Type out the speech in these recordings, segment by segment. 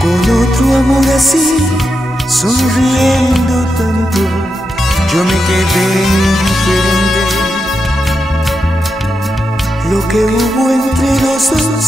con otro amor así, sonriendo tanto, yo me quedé indiferente. Lo que hubo entre los dos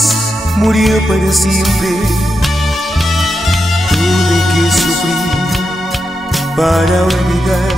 murió para siempre. Tuve que sufrir para olvidar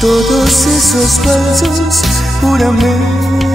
todos esos falsos juramentos.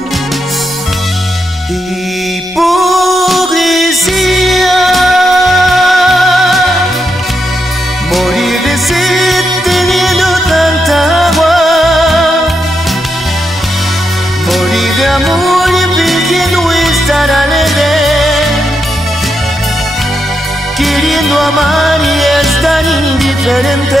Amar y es tan indiferente,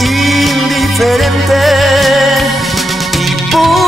indiferente. Hipocresía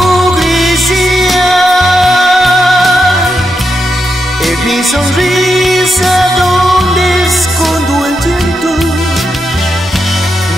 es mi sonrisa donde escondo el llanto.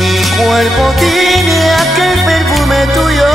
Mi cuerpo tiene aquel perfume tuyo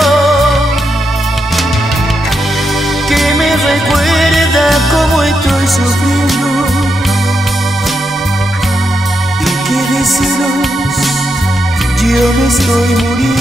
que me recuerda cómo estoy estoy muriendo.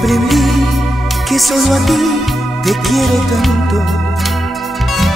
Comprendí que solo a ti te quiero tanto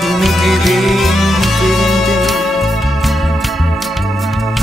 y me quedé indiferente.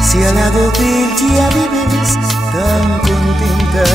Si al lado de él ya vives tan contenta,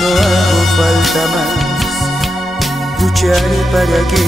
no hago falta más, lucharé para que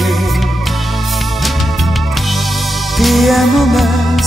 te amo más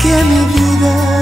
que a mi vida.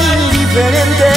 Indiferente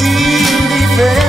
Indiferente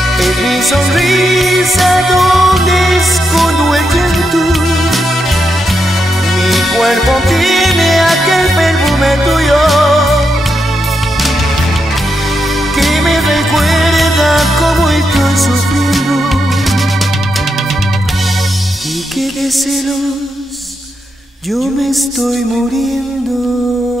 celos yo me estoy muriendo.